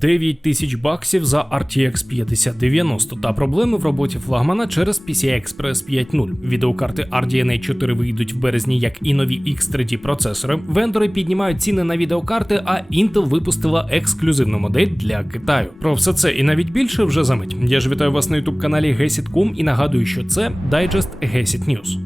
9 тисяч баксів за RTX 5090 та проблеми в роботі флагмана через PCI Express 5.0. Відеокарти RDNA 4 вийдуть в березні, як і нові X3D процесори. Вендори піднімають ціни на відеокарти, а Intel випустила ексклюзивну модель для Китаю. Про все це і навіть більше вже за мить. Я ж вітаю вас на youtube каналі Gesit.com і нагадую, що це дайджест Gesit News.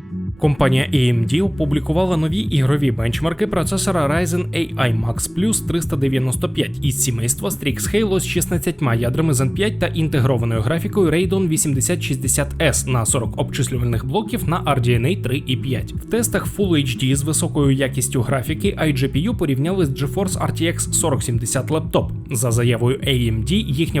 Компанія AMD опублікувала нові ігрові бенчмарки процесора Ryzen AI Max Plus 395 із сімейства Strix Halo з 16 ядрами Zen 5 та інтегрованою графікою Radeon 8060S на 40 обчислювальних блоків на RDNA 3 і 5. В тестах Full HD з високою якістю графіки iGPU порівняли з GeForce RTX 4070 лептоп. За заявою AMD, їхня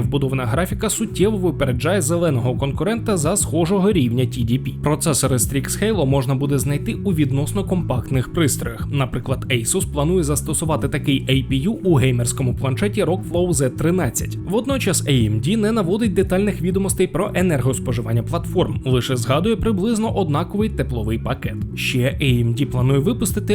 вбудована графіка суттєво випереджає зеленого конкурента за схожого рівня TDP. Процесори Strix Halo можна буде знайти у відносно компактних пристроях. Наприклад, Asus планує застосувати такий APU у геймерському планшеті Rockflow Z13. Водночас AMD не наводить детальних відомостей про енергоспоживання платформ, лише згадує приблизно однаковий тепловий пакет. Ще AMD планує випустити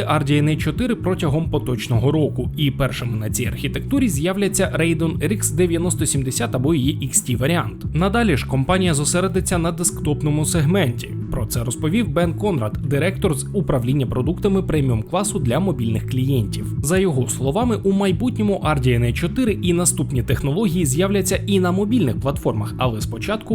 RDNA 4 протягом поточного року, і першими на цій архітектурі з'являться Radeon RX 9070 або її XT варіант. Надалі ж компанія зосередиться на десктопному сегменті. Про це розповів Бен Конрад, директор з управління продуктами преміум класу для мобільних клієнтів. За його словами, у майбутньому RDNA 4 і наступні технології з'являться і на мобільних платформах, але спочатку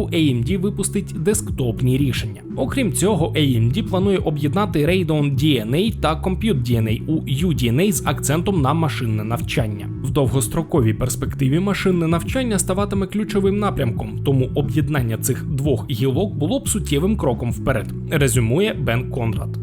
AMD випустить десктопні рішення. Окрім цього, AMD планує об'єднати Radeon DNA та Compute DNA у UDNA з акцентом на машинне навчання. В довгостроковій перспективі машинне навчання ставатиме ключовим напрямком, тому об'єднання цих двох гілок було б суттєвим кроком вперед. Резюмує Бен Конрад.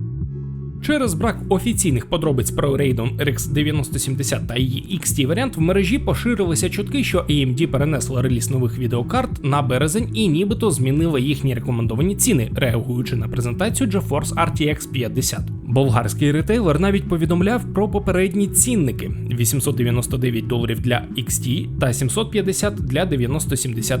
Через брак офіційних подробиць про Radeon RX 9070 та її XT варіант в мережі поширилися чутки, що AMD перенесла реліз нових відеокарт на березень і нібито змінила їхні рекомендовані ціни, реагуючи на презентацію GeForce RTX 50. Болгарський ретейлер навіть повідомляв про попередні цінники: 899 доларів для XT та 750 для 9070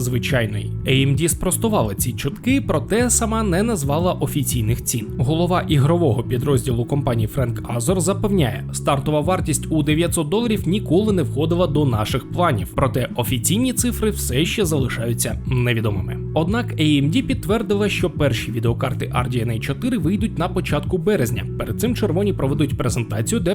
звичайної. AMD спростувала ці чутки, проте сама не назвала офіційних цін. Голова ігрового підрозділу компанії Френк Азор запевняє, стартова вартість у 900 доларів ніколи не входила до наших планів, проте офіційні цифри все ще залишаються невідомими. Однак AMD підтвердила, що перші відеокарти RDNA 4 вийдуть на початку березня. Перед цим червоні проведуть презентацію, де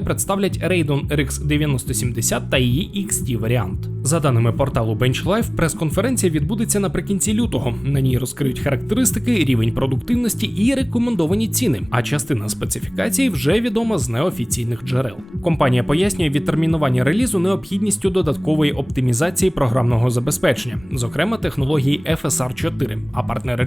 представлять Radeon RX 9070 та її XT варіант. За даними порталу BenchLife, прес-конференція відбудеться наприкінці лютого. На ній розкриють характеристики, рівень продуктивності і рекомендовані ціни. А частина специфікацій вже відома з неофіційних джерел. Компанія пояснює відтермінування релізу необхідністю додаткової оптимізації програмного забезпечення, зокрема технології FSR 4. А партнери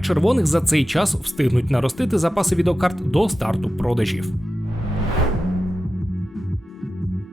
червоних за цей час встигнуть наростити запаси відеокарт до старту продажів.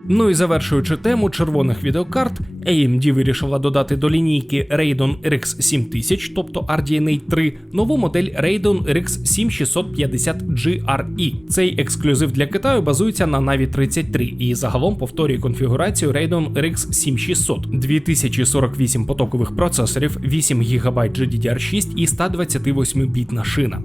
Ну і завершуючи тему червоних відеокарт, AMD вирішила додати до лінійки Radeon RX 7000, тобто RDNA 3, нову модель Radeon RX 7650 GRE. Цей ексклюзив для Китаю базується на Navi 33 і загалом повторює конфігурацію Radeon RX 7600, 2048 потокових процесорів, 8 ГБ GDDR6 і 128 бітна шина.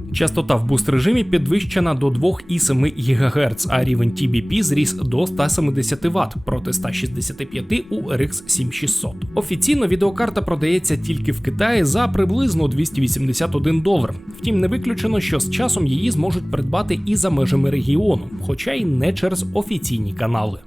Частота в буст режимі підвищена до 2,7 ГГц, а рівень TBP зріс до 170 Вт проти 165 у RX 7600. Офіційно відеокарта продається тільки в Китаї за приблизно 281 долар. Втім, не виключено, що з часом її зможуть придбати і за межами регіону, хоча й не через офіційні канали.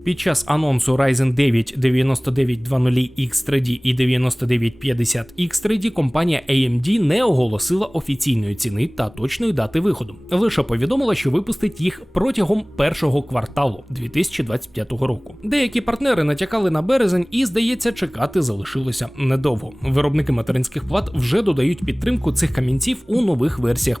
Під час анонсу Ryzen 9 9920X3D і 9950X3D компанія AMD не оголосила офіційної ціни та точної дати виходу. Лише повідомила, що випустить їх протягом першого кварталу 2025 року. Деякі партнери натякали на березень, і здається, чекати залишилося недовго. Виробники материнських плат вже додають підтримку цих камінців у нових версіях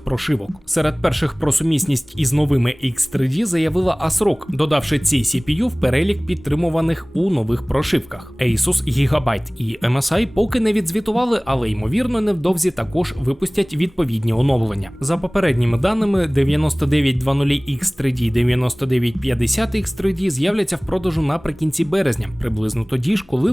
прошивок. Серед перших про сумісність із новими X3D заявила ASRock, додавши ці CPU в перелік підтримуваних у нових прошивках. Asus, Gigabyte і MSI поки не відзвітували, але ймовірно невдовзі також випустять відповідні оновлення. За попередніми даними, 9920X3D 9950X3D з'являться в продажу наприкінці березня, приблизно тоді ж, коли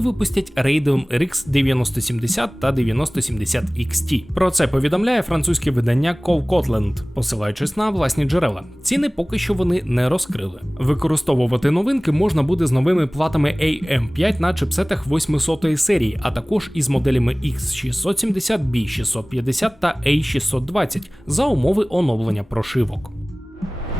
випустять Radeon RX 9070 та 9070 XT. Про це повідомляє французьке видання Cotland, посилаючись на власні джерела. Ціни поки що вони не розкрили. Використовувати новинки можна буде з новими платами AM5 на чипсетах 800 серії, а також із моделями X670, B650 та A620 за умови оновлення прошивок.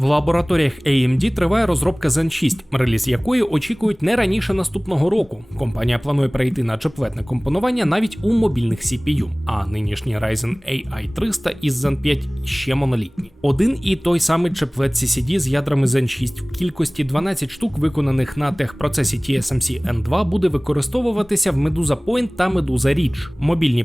В лабораторіях AMD триває розробка Zen 6, реліз якої очікують не раніше наступного року. Компанія планує перейти на чеплетне компонування навіть у мобільних CPU, а нинішній Ryzen AI 300 із Zen 5 ще монолітні. Один і той самий чеплет CCD з ядрами Zen 6 в кількості 12 штук, виконаних на техпроцесі TSMC N2, буде використовуватися в Medusa Point та Medusa Ridge. Мобільні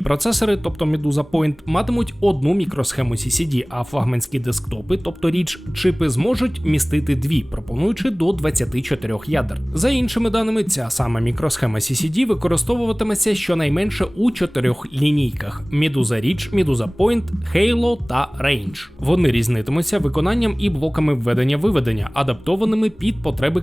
процесори, тобто Medusa Point, матимуть одну мікросхему CCD, а флагманські десктопи, тобто Ridge, чипи зможуть містити дві, пропонуючи до 24 ядер. За іншими даними, ця сама мікросхема CCD використовуватиметься щонайменше у чотирьох лінійках: Medusa Ridge, Medusa Point, Halo та Range. Вони різнитимуться виконанням і блоками введення-виведення, адаптованими під потреби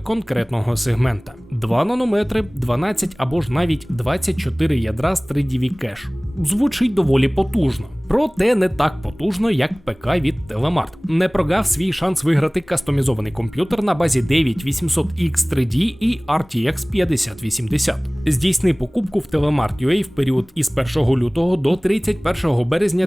конкретного сегмента. 2 нанометри, 12 або ж навіть 24 ядра з 3DV кеш. Звучить доволі потужно. Проте не так потужно, як ПК від Telemart. Не прогав свій шанс виграти кастомізований комп'ютер на базі 9800X3D і RTX 5080. Здійсни покупку в Telemart UA в період із 1 лютого до 31 березня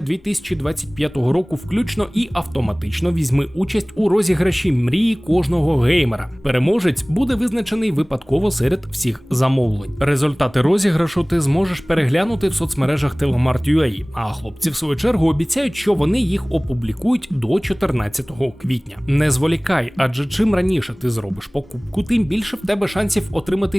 2025 року, включно і автоматично візьми участь у розіграші мрії кожного геймера. Переможець буде визначений випадково серед всіх замовлень. Результати розіграшу ти зможеш переглянути в соцмережах Telemart UA, а хлопці в свою чергу обіцяють, що вони їх опублікують до 14 квітня. Не зволікай, адже чим раніше ти зробиш покупку, тим більше в тебе шансів отримати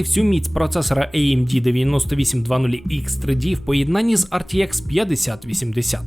всю міць процесора AMD 9820X3D в поєднанні з RTX 5080.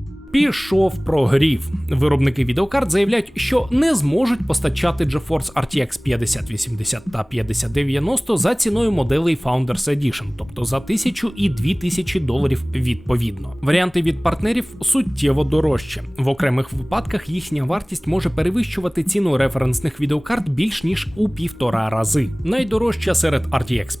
Пішов прогрів. Виробники відеокарт заявляють, що не зможуть постачати GeForce RTX 5080 та 5090 за ціною моделей Founders Edition, тобто за 1000 і 2000 доларів відповідно. Варіанти від партнерів суттєво дорожче. В окремих випадках їхня вартість може перевищувати ціну референсних відеокарт більш ніж у півтора рази. Найдорожча серед RTX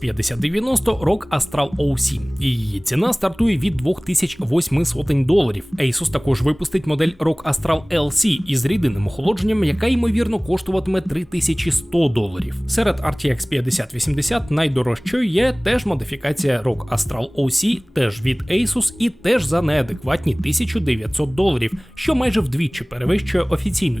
5090 ROG Astral O7. Її ціна стартує від 2800 доларів. Asus також випустить модель ROG Astral LC із рідинним охолодженням, яка ймовірно коштуватиме 3100 доларів. Серед RTX 5080 найдорожчою є теж модифікація ROG Astral OC, теж від Asus і теж за неадекватні 1900 доларів, що майже вдвічі перевищує офіційну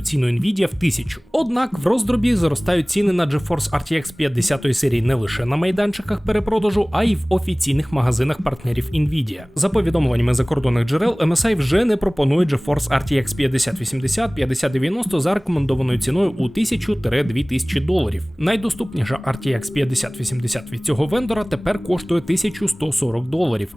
ціну Nvidia в 1000. Однак в роздробі зростають ціни на GeForce RTX 50 серії не лише на майданчиках перепродажу, а й в офіційних магазинах партнерів Nvidia. За повідомленнями закордонних джерел, MSI вже не пропонує GeForce RTX 5080 5090 за рекомендованою ціною у 1000-2000 доларів. Найдоступніша RTX 5080 від цього вендора тепер коштує 1140 доларів,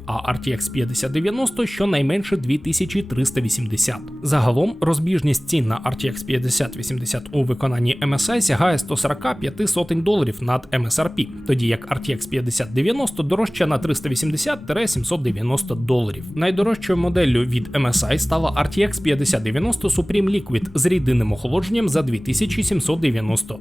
а RTX 5090 щонайменше 2380. Загалом розбіжність цін на RTX 5080 у виконанні MSI сягає 145 сотень доларів над MSRP, тоді як RTX 5090 дорожча на 380-790 доларів. Найдорожчою моделлю від MSI стала RTX 5090 Supreme Liquid з рідинним охолодженням за 2790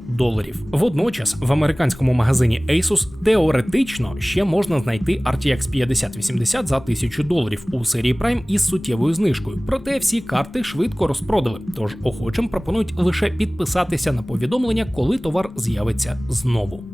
доларів. Водночас в американському магазині Asus теоретично ще можна знайти RTX 5080 за 1000 доларів у серії Prime із суттєвою знижкою. Проте всі карти швидко розпродали, тож охочим пропонують лише підписатися на повідомлення, коли товар з'явиться знову.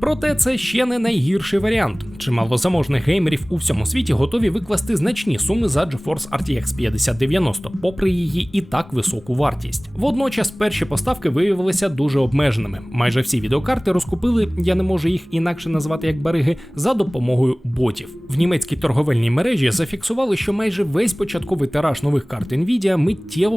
Проте це ще не найгірший варіант. Чимало заможних геймерів у всьому світі готові викласти значні суми за GeForce RTX 5090, попри її і так високу вартість. Водночас перші поставки виявилися дуже обмеженими. Майже всі відеокарти розкупили, я не можу їх інакше назвати як бариги, за допомогою ботів. В німецькій торговельній мережі зафіксували, що майже весь початковий тираж нових карт Nvidia миттєво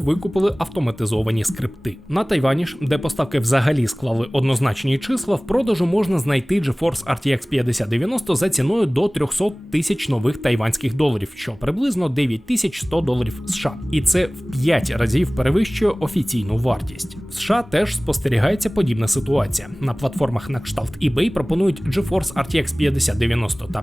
викупили автоматизовані скрипти. На Тайвані ж, де поставки взагалі склали однозначні числа, в продажу можна знайти GeForce RTX 5090 за ціною до 300 тисяч нових тайванських доларів, що приблизно 9100 доларів США. І це в 5 разів перевищує офіційну вартість. В США теж спостерігається подібна ситуація. На платформах на кшталт eBay пропонують GeForce RTX 5090 та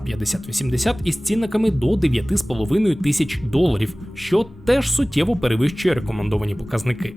5080 із цінниками до 9,5 тисяч доларів, що теж суттєво перевищує рекомендовані показники.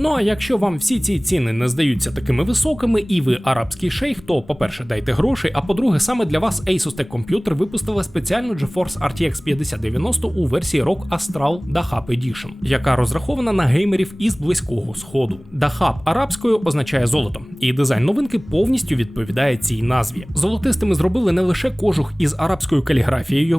Ну а якщо вам всі ці ціни не здаються такими високими, і ви арабський шейх, то по-перше, дайте грошей, а по-друге, саме для вас Asus Tech Computer випустила спеціальну GeForce RTX 5090 у версії Rock Astral Dahab Edition, яка розрахована на геймерів із близького сходу. Dahab арабською означає золото, і дизайн новинки повністю відповідає цій назві. Золотистими зробили не лише кожух із арабською каліграфією,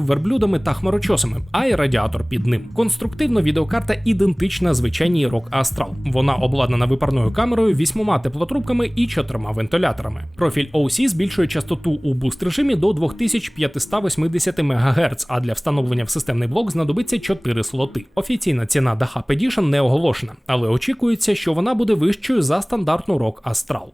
верблюдами та хмарочосами, а й радіатор під ним. Конструктивно відеокарта ідентична звичайній Rock Astral. Вона вона обладнана випарною камерою, вісьмома теплотрубками і чотирма вентиляторами. Профіль OC збільшує частоту у буст режимі до 2580 МГц, а для встановлення в системний блок знадобиться 4 слоти. Офіційна ціна DHAP Edition не оголошена, але очікується, що вона буде вищою за стандартну ROG Astral.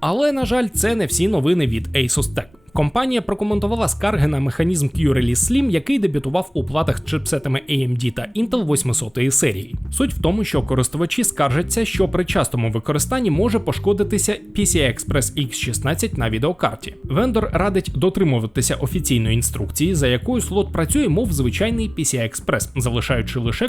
Але на жаль, це не всі новини від Asus Tech. Компанія прокоментувала скарги на механізм Q-Release Slim, який дебютував у платах чипсетами AMD та Intel 800 серії. Суть в тому, що користувачі скаржаться, що при частому використанні може пошкодитися PCI Express X16 на відеокарті. Вендор радить дотримуватися офіційної інструкції, за якою слот працює, мов звичайний PCI Express, залишаючи лише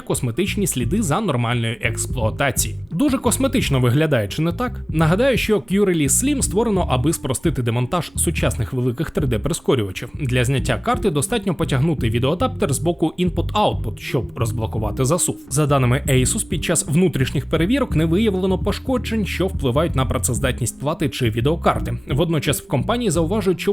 косметичні сліди за нормальної експлуатації. Дуже косметично виглядає, чи не так? Нагадаю, що Q-Release Slim створено, аби спростити демонтаж сучасних великих великих 3D-прискорювачів. Для зняття карти достатньо потягнути відеоадаптер з боку Input-Output, щоб розблокувати засув. За даними Asus, під час внутрішніх перевірок не виявлено пошкоджень, що впливають на працездатність плати чи відеокарти. Водночас в компанії зауважують, що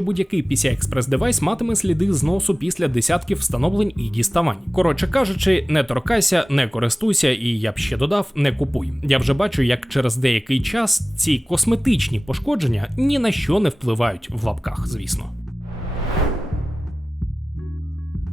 будь-який PCI Express девайс матиме сліди зносу після десятків встановлень і діставань. Коротше кажучи, не торкайся, не користуйся, і я б ще додав, не купуй. Я вже бачу, як через деякий час ці косметичні пошкодження ні на що не впливають в лапках, звісно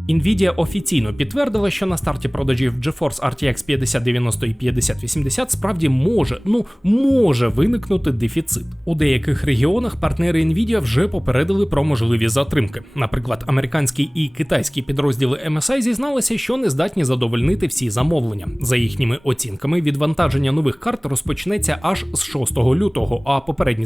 Nvidia офіційно підтвердила, що на старті продажів GeForce RTX 5090 і 5080 справді може, ну може виникнути дефіцит. У деяких регіонах партнери Nvidia вже попередили про можливі затримки. Наприклад, американські і китайські підрозділи MSI зізналися, що не здатні задовольнити всі замовлення. За їхніми оцінками, відвантаження нових карт розпочнеться аж з 6 лютого, а попередні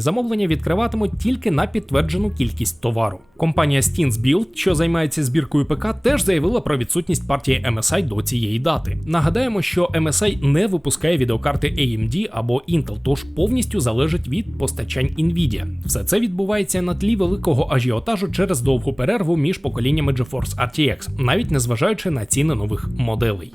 замовлення відкриватимуть тільки на підтверджену кількість товару. Компанія Build, що займається збіркою ПК, теж заявила про відсутність партії MSI до цієї дати. Нагадаємо, що MSI не випускає відеокарти AMD або Intel, тож повністю залежить від постачань Nvidia. Все це відбувається на тлі великого ажіотажу через довгу перерву між поколіннями GeForce RTX, навіть незважаючи на ціни нових моделей.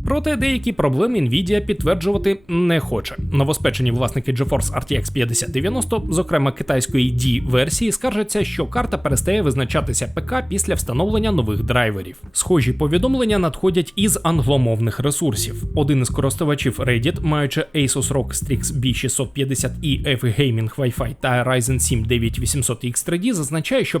Проте деякі проблеми Nvidia підтверджувати не хоче. Новоспечені власники GeForce RTX 5090, зокрема китайської D версії, скаржаться, що карта перестає визначатися ПК після встановлення нових драйверів. Схожі повідомлення надходять із англомовних ресурсів. Один із користувачів Reddit, маючи Asus ROG Strix B650E EV Gaming Wi-Fi та Ryzen 7 9800X3D, зазначає, що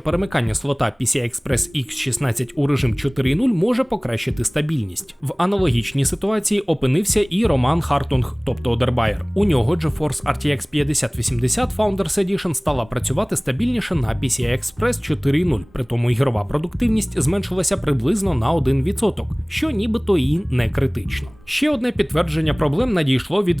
перемикання слота PCI Express X16 у режим 4.0 може покращити стабільність. В аналогічній скрутній ситуації опинився і Роман Хартунг, тобто Одербайер. У нього GeForce RTX 5080 Founders Edition стала працювати стабільніше на PCI Express 4.0, при тому ігрова продуктивність зменшилася приблизно на 1%, що нібито і не критично. Ще одне підтвердження проблем надійшло від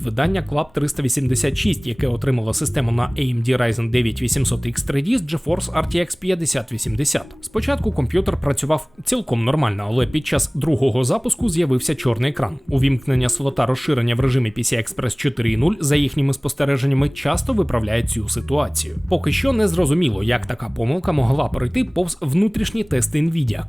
видання Club 386, яке отримало систему на AMD Ryzen 9 800X3D з GeForce RTX 5080. Спочатку комп'ютер працював цілком нормально, але під час другого запуску з'явився чорний екран. Увімкнення слота розширення в режимі PCI Express 4.0 за їхніми спостереженнями часто виправляє цю ситуацію. Поки що не зрозуміло, як така помилка могла пройти повз внутрішні тести Nvidia.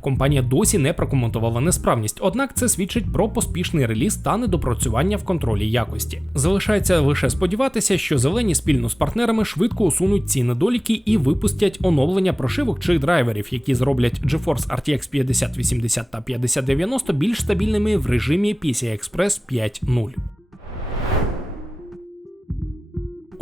Компанія досі не прокоментувала несправність, однак це свідчить про поспішний реліз та недопрацювання в контролі якості. Залишається лише сподіватися, що зелені спільно з партнерами швидко усунуть ці недоліки і випустять оновлення прошивок чи драйверів, які зроблять GeForce RTX 5080 та 5090 більш стабільними в режимі PCI Express 5.0.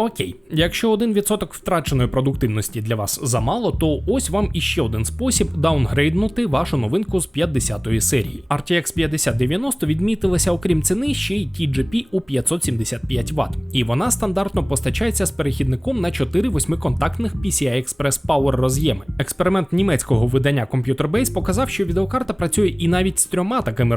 Окей, якщо 1% втраченої продуктивності для вас замало, то ось вам іще один спосіб даунгрейднути вашу новинку з 50-ї серії. RTX 5090 відмітилася, окрім ціни, ще й TGP у 575 Вт, і вона стандартно постачається з перехідником на 4 восьмиконтактних PCI Express Power роз'єми. Експеримент німецького видання Computer Base показав, що відеокарта працює і навіть з трьома такими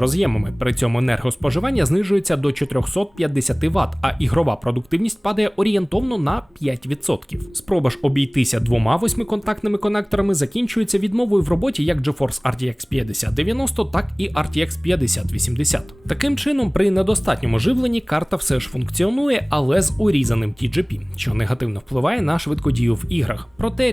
роз'ємами. При цьому енергоспоживання знижується до 450 Вт, а ігрова продуктивність падає орієнтовно на 5%. Спроба ж обійтися двома восьмиконтактними конекторами закінчується відмовою в роботі як GeForce RTX 5090, так і RTX 5080. Таким чином, при недостатньому живленні карта все ж функціонує, але з урізаним TGP, що негативно впливає на швидкодію в іграх. Проте,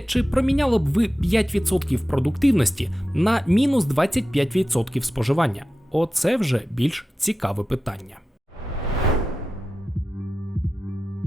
чи проміняли б ви 5% продуктивності на мінус 25% споживання? Оце вже більш цікаве питання.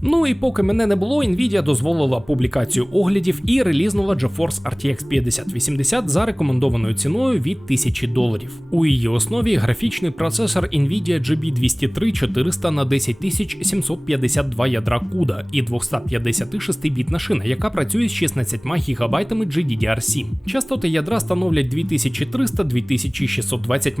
Ну і поки мене не було, Nvidia дозволила публікацію оглядів і релізнула GeForce RTX 5080 за рекомендованою ціною від 1000 доларів. У її основі графічний процесор Nvidia GB203 400 на 10752 ядра CUDA і 256-бітна шина, яка працює з 16 ГБ GDDR7. Частоти ядра становлять 2300-2620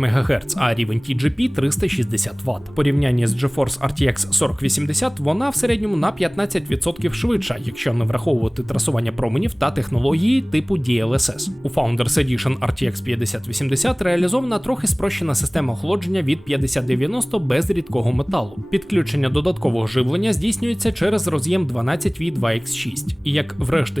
МГц, а рівень TGP 360 Вт. Порівнянні з GeForce RTX 4080 вона в середньому на 15% швидша, якщо не враховувати трасування променів та технології типу DLSS. У Founders Edition RTX 5080 реалізована трохи спрощена система охолодження від 5090 без рідкого металу. Підключення додаткового живлення здійснюється через роз'єм 12V 2X6. І як врешті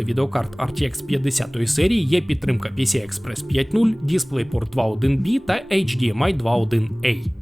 відеокарт RTX 50 серії є підтримка PCI Express 5.0, DisplayPort 2.1B та HDMI 2.1A.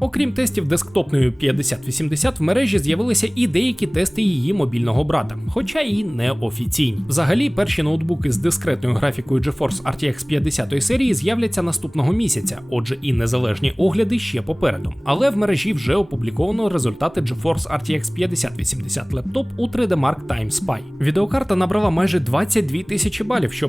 Окрім тестів десктопної 5080, в мережі з'явилися і деякі тести її мобільного брата, хоча і не офіційні. Взагалі, перші ноутбуки з дискретною графікою GeForce RTX 50 серії з'являться наступного місяця, отже, і незалежні огляди ще попереду. Але в мережі вже опубліковано результати GeForce RTX 5080 лептоп у 3D Mark Time Spy. Відеокарта набрала майже 22 тисячі балів, що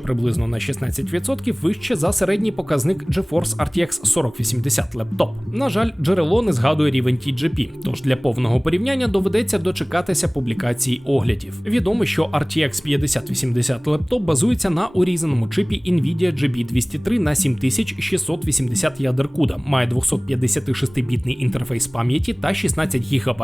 приблизно на 16% вище за середній показник GeForce RTX 4080 лептоп. На жаль, джерело не згадує рівень TGP, тож для повного порівняння доведеться дочекатися публікації оглядів. Відомо, що RTX 5080 лептоп базується на урізаному чипі Nvidia GB203 на 7680 ядер CUDA, має 256-бітний інтерфейс пам'яті та 16 ГБ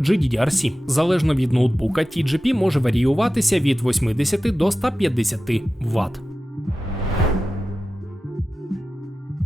GDDR7. Залежно від ноутбука, TGP може варіюватися від 80 до 150 Вт.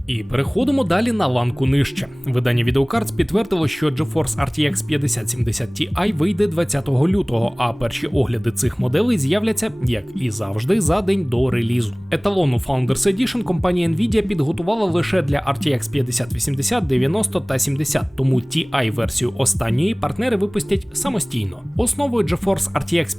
І переходимо далі на ланку нижче. Видання Videocards підтвердило, що GeForce RTX 5070 Ti вийде 20 лютого, а перші огляди цих моделей з'являться, як і завжди, за день до релізу. Еталону Founders Edition компанія Nvidia підготувала лише для RTX 5080, 90 та 70, тому Ti версію останньої партнери випустять самостійно. Основою GeForce RTX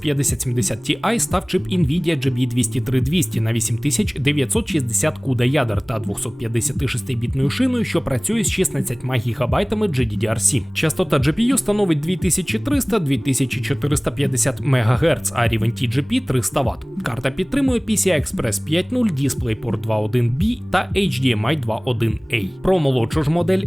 5070 Ti став чип Nvidia GB203 на 8960 CUDA ядер та 250 26-бітною шиною, що працює з 16 ГБ GDDR7. Частота GPU становить 2300-2450 МГц, а рівень TGP 300 Вт. Карта підтримує PCI Express 5.0, DisplayPort 2.1B та HDMI 2.1A. Про молодшу ж модель,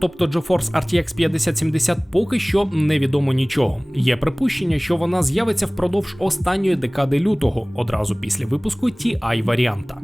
тобто GeForce RTX 5070, поки що невідомо нічого. Є припущення, що вона з'явиться впродовж останньої декади лютого, одразу після випуску TI варіанта.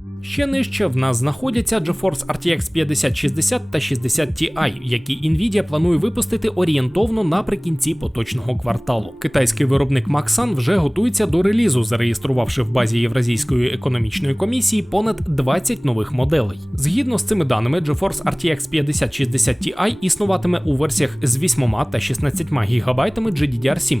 Ще нижче в нас знаходяться GeForce RTX 5060 та 60 Ti, які Nvidia планує випустити орієнтовно наприкінці поточного кварталу. Китайський виробник Maxan вже готується до релізу, зареєструвавши в базі Євразійської економічної комісії понад 20 нових моделей. Згідно з цими даними, GeForce RTX 5060 Ti існуватиме у версіях з 8 та 16 ГБ GDDR7,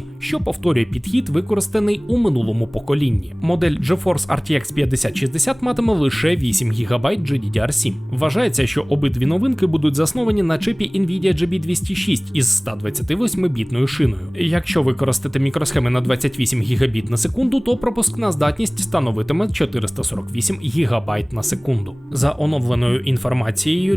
що повторює підхід, використаний у минулому поколінні. Модель GeForce RTX 5060 матиме лише лише 8 ГБ GDDR7. Вважається, що обидві новинки будуть засновані на чипі Nvidia GB206 із 128-бітною шиною. Якщо використати мікросхеми на 28 ГБ на секунду, то пропускна здатність становитиме 448 ГБ на секунду. За оновленою інформацією,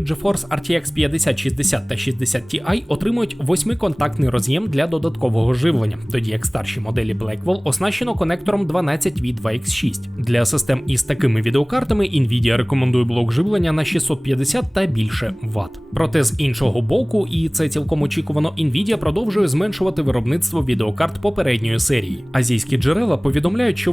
GeForce RTX 5060 та 60 Ti отримують 8-контактний роз'єм для додаткового живлення, тоді як старші моделі Blackwell оснащено конектором 12V2X6. Для систем із такими відеокартами Nvidia рекомендує блок живлення на 650 та більше Вт. Проте з іншого боку, і це цілком очікувано, Nvidia продовжує зменшувати виробництво відеокарт попередньої серії. Азійські джерела повідомляють, що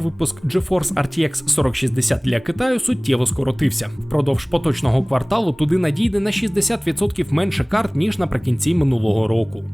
випуск GeForce RTX 4060 для Китаю суттєво скоротився. Впродовж поточного кварталу туди надійде на 60% менше карт ніж наприкінці минулого року.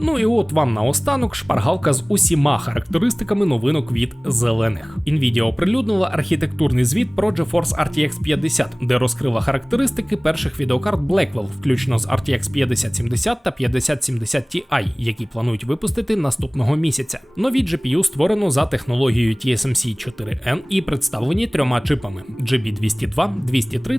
Ну і от вам наостанок шпаргалка з усіма характеристиками новинок від зелених. Nvidia оприлюднила архітектурний звіт про GeForce RTX 50, де розкрила характеристики перших відеокарт Blackwell, включно з RTX 5070 та 5070 Ti, які планують випустити наступного місяця. Нові GPU створено за технологією TSMC 4N і представлені трьома чипами: GB202, 203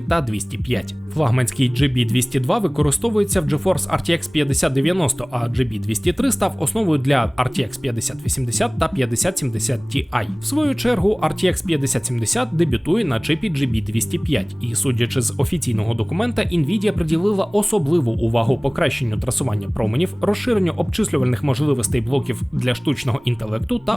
та 205. Флагманський GB202 використовується в GeForce RTX 5090, а GB203 став основою для RTX 5080 та 5070 Ti. В свою чергу RTX 5070 дебютує на чипі GB205, і судячи з офіційного документа, Nvidia приділила особливу увагу покращенню трасування променів, розширенню обчислювальних можливостей блоків для штучного інтелекту та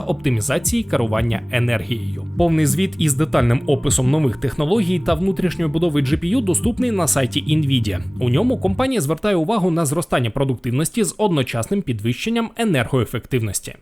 оптимізації керування енергією. Повний звіт із детальним описом нових технологій та внутрішньої будови GPU доступний на сайті Nvidia. У ньому компанія звертає увагу на зростання продуктивності з одночасним підвищенням енергоефективності.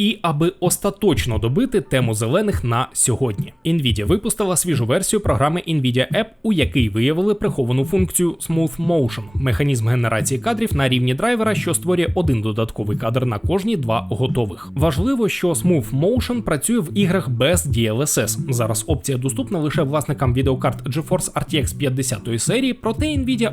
І аби остаточно добити тему зелених на сьогодні, Nvidia випустила свіжу версію програми Nvidia App, у якій виявили приховану функцію Smooth Motion, механізм генерації кадрів на рівні драйвера, що створює один додатковий кадр на кожні два готових. Важливо, що Smooth Motion працює в іграх без DLSS. Зараз опція доступна лише власникам відеокарт GeForce RTX 50 серії, проте Nvidia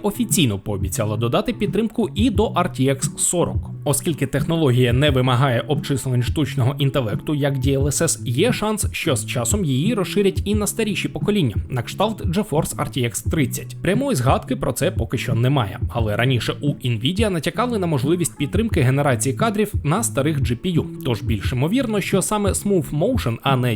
офіційно пообіцяла додати підтримку і до RTX 40. Оскільки технологія не вимагає обчислень штучного інтелекту, як DLSS, є шанс, що з часом її розширять і на старіші покоління, на кшталт GeForce RTX 30. Прямої згадки про це поки що немає, але раніше у Nvidia натякали на можливість підтримки генерації кадрів на старих GPU, тож більш ймовірно, що саме Smooth Motion, а не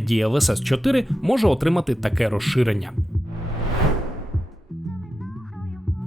DLSS 4, може отримати таке розширення.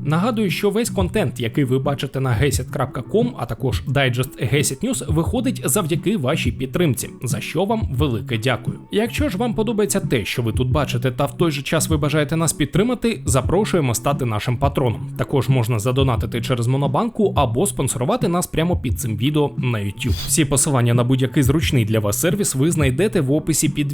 Нагадую, що весь контент, який ви бачите на gesit.com, а також дайджест Gesit News, виходить завдяки вашій підтримці, за що вам велике дякую. Якщо ж вам подобається те, що ви тут бачите, та в той же час ви бажаєте нас підтримати, запрошуємо стати нашим патроном. Також можна задонатити через Монобанку або спонсорувати нас прямо під цим відео на YouTube. Всі посилання на будь-який зручний для вас сервіс ви знайдете в описі під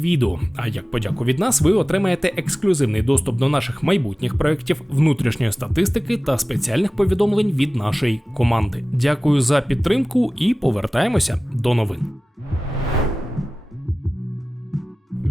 відео. А як подяку від нас, ви отримаєте ексклюзивний доступ до наших майбутніх проєктів, внутрішньої статистики та спеціальних повідомлень від нашої команди. Дякую за підтримку і повертаємося до новин.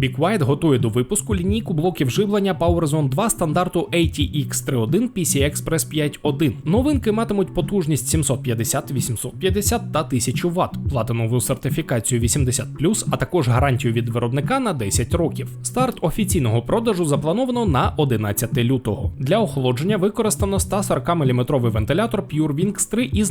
BeQuiet готує до випуску лінійку блоків живлення PowerZone 2 стандарту ATX31 PCI Express 5.1. Новинки матимуть потужність 750, 850 та 1000 Вт, платинову сертифікацію 80, а також гарантію від виробника на 10 років. Старт офіційного продажу заплановано на 11 лютого. Для охолодження використано 140 мм вентилятор PureWings 3 із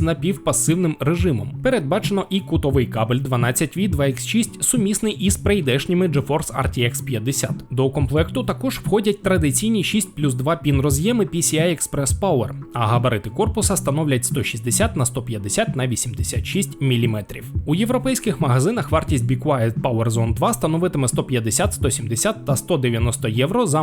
напівпасивним режимом. Передбачено і кутовий кабель 12V 2X6, сумісний із прийдешніми GeForce RTX 50. До комплекту також входять традиційні 6 плюс 2 пін роз'єми PCI Express Power, а габарити корпуса становлять 160 на 150 на 86 мм. У європейських магазинах вартість Be Quiet Power Zone 2 становитиме 150, 170 та 190 євро за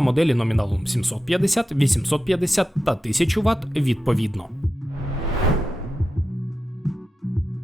моделі номіналом 750, 850 та 1000 Вт відповідно.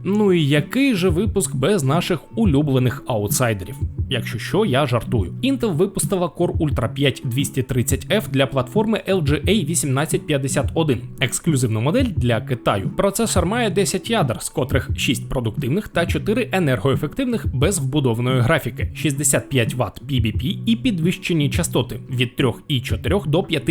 Ну і який же випуск без наших улюблених аутсайдерів? Якщо що, я жартую. Intel випустила Core Ultra 5 230F для платформи LGA 1851, ексклюзивну модель для Китаю. Процесор має 10 ядер, з котрих 6 продуктивних та 4 енергоефективних без вбудованої графіки, 65 Вт PBP і підвищені частоти від 3,4 до 5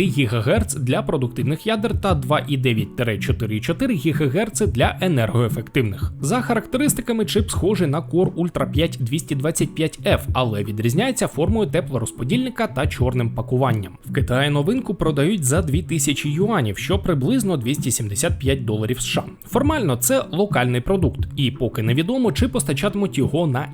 ГГц для продуктивних ядер та 2,9-4,4 ГГц для енергоефективних. За характеристиками чип схожий на Core Ultra 5 225F, але відрізняється формою теплорозподільника та чорним пакуванням. В Китаї новинку продають за 2000 юанів, що приблизно 275 доларів США. Формально це локальний продукт, і поки невідомо, чи постачатимуть його на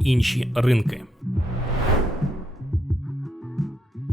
інші ринки.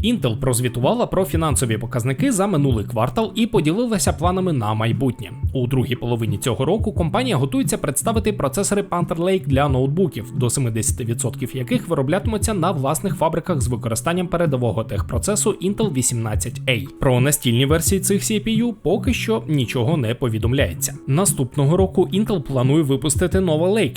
Intel прозвітувала про фінансові показники за минулий квартал і поділилася планами на майбутнє. У другій половині цього року компанія готується представити процесори Panther Lake для ноутбуків, до 70% яких вироблятимуться на власних фабриках з використанням передового техпроцесу Intel 18A. Про настільні версії цих CPU поки що нічого не повідомляється. Наступного року Intel планує випустити Nova Lake,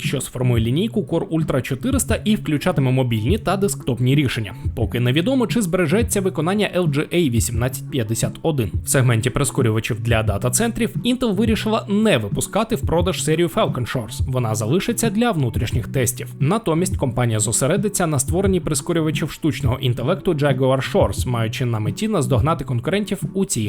що сформує лінійку Core Ultra 400 і включатиме мобільні та десктопні рішення. Поки невідомо, чи збережеться виконання LGA 1851. В сегменті прискорювачів для дата-центрів Intel вирішила не випускати в продаж серію Falcon Shores. Вона залишиться для внутрішніх тестів. Натомість компанія зосередиться на створенні прискорювачів штучного інтелекту Jaguar Shores, маючи на меті наздогнати конкурентів у цій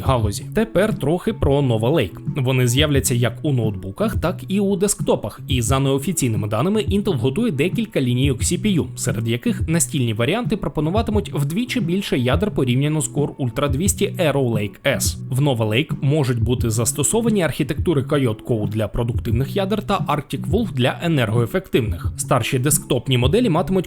галузі. Тепер трохи про Nova Lake. Вони з'являться як у ноутбуках, так і у десктопах. І за неофіційними даними, Intel готує декілька лінійок CPU, серед яких настільні варіанти пропонуватимуть вдвічі більше ядер порівняно з Core Ultra 200 Arrow Lake S. В Nova Lake можуть бути застосовані архітектури Coyote Code для продуктивних ядер та Arctic Wolf для енергоефективних. Старші десктопні моделі матимуть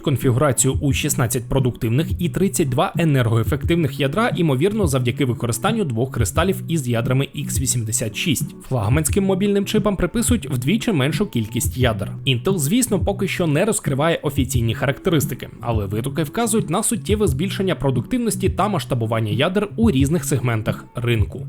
конфігурацію у 16 продуктивних і 32 енергоефективних ядра, імовірно, завдяки використанню двох кристалів із ядрами X86. Флагманським мобільним чипам приписують вдвічі меншу кількість ядер. Intel, звісно, поки що не розкриває офіційні характеристики, але витоки вказують на суттєве збільшення продуктивності та масштабування ядер у різних сегментах ринку.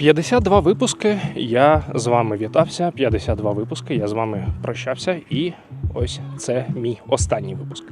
52 випуски. Я з вами вітався. 52 випуски. Я з вами прощався. І ось це мій останній випуск.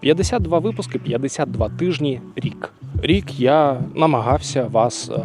52 випуски, 52 тижні, рік. Рік я намагався вас, е,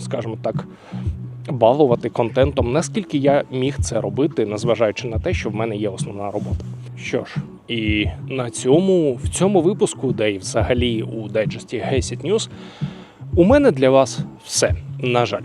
скажімо так, балувати контентом, наскільки я міг це робити, незважаючи на те, що в мене є основна робота. Що ж, і на цьому в цьому випуску, де й взагалі у дайджесті Гесіт News, у мене для вас все. На жаль,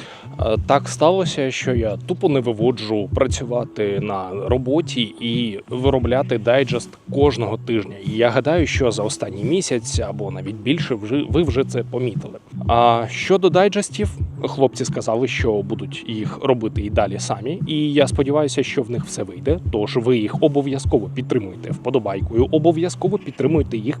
Е, так сталося, що я тупо не виводжу працювати на роботі і виробляти дайджест кожного тижня. І я гадаю, що за останній місяць або навіть більше вже ви вже це помітили. А щодо дайджестів, хлопці сказали, що будуть їх робити і далі самі. І я сподіваюся, що в них все вийде. Тож ви їх обов'язково підтримуйте вподобайкою, обов'язково підтримуйте їх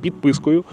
підпискою.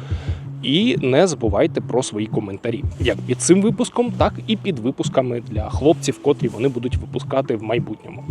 І не забувайте про свої коментарі, як під цим випуском, так і під випусками для хлопців, котрі вони будуть випускати в майбутньому.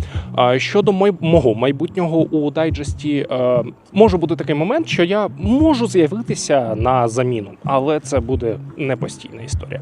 Щодо мого майбутнього у дайджесті, е, може бути такий момент, що я можу з'явитися на заміну, але це буде не постійна історія.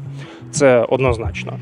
Це однозначно.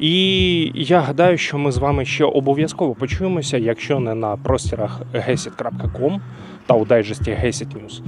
І я гадаю, що ми з вами ще обов'язково почуємося, якщо не на простірах gesit.com та у дайджесті Gesit News,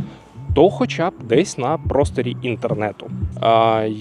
то хоча б десь на просторі інтернету.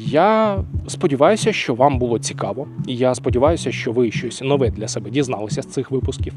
Я сподіваюся, що вам було цікаво. Я сподіваюся, що ви щось нове для себе дізналися з цих випусків.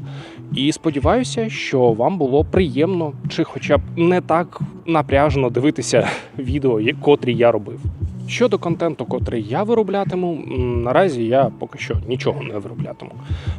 І сподіваюся, що вам було приємно чи хоча б не так напряжно дивитися відео, котрі я робив. Щодо контенту, котрий я вироблятиму, наразі я поки що нічого не вироблятиму.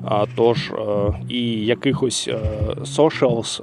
А, тож е, і якихось е, socials,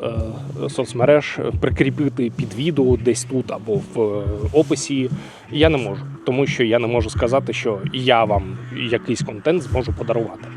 е, соцмереж прикріпити під відео десь тут або в описі я не можу, тому що я не можу сказати, що я вам якийсь контент зможу подарувати.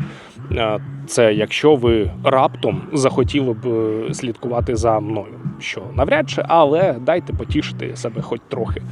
Це якщо ви раптом захотіли б слідкувати за мною, що навряд чи, але дайте потішити себе хоч трохи.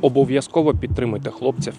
Обов'язково підтримуйте хлопців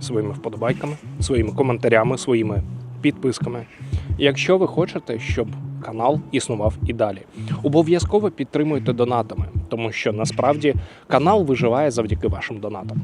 своїми вподобайками, своїми коментарями, своїми підписками. Якщо ви хочете, щоб канал існував і далі, обов'язково підтримуйте донатами, тому що насправді канал виживає завдяки вашим донатам.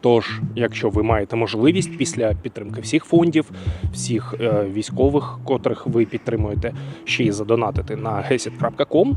Тож, якщо ви маєте можливість після підтримки всіх фондів, всіх е, військових, котрих ви підтримуєте, ще й задонатити на gesit.com,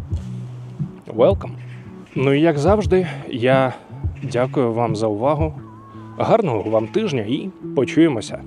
welcome! Ну і як завжди, я Дякую вам за увагу. Гарного вам тижня і почуємося.